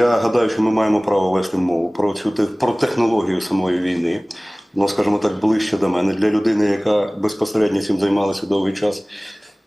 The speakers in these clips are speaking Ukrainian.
Я гадаю, що ми маємо право вести мову про цю про технологію самої війни. Ну, скажімо так, ближче до мене для людини, яка безпосередньо цим займалася довгий час.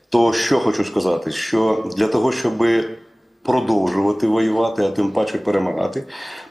То що хочу сказати, що для того, щоб продовжувати воювати, а тим паче перемагати,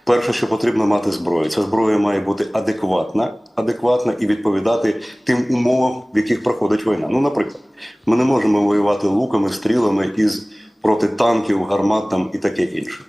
перше, що потрібно мати зброю. Ця зброя має бути адекватна, адекватна і відповідати тим умовам, в яких проходить війна. Ну, наприклад, ми не можемо воювати луками, стрілами із проти танків, гармат там і таке інше.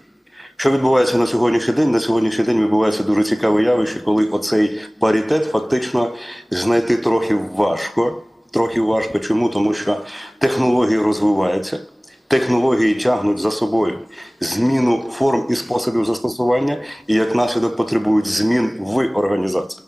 Що відбувається на сьогоднішній день? На сьогоднішній день відбувається дуже цікаве явище, коли оцей паритет фактично знайти трохи важко. Трохи важко. Чому? Тому що технології розвиваються, технології тягнуть за собою зміну форм і способів застосування, і як наслідок потребують змін в організації.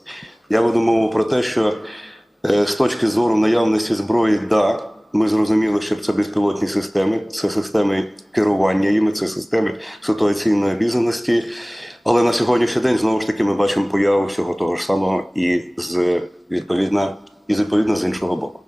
Я веду мову про те, що е, з точки зору наявності зброї, да, ми зрозуміли, що це безпілотні системи, це системи керування їми, це системи ситуаційної обізнаності. Але на сьогоднішній день знову ж таки ми бачимо появу всього того ж самого і з відповідно, і відповідно з іншого боку.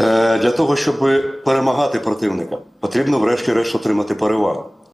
Е, Для того, щоб перемагати противника, потрібно врешті-решт отримати перевагу.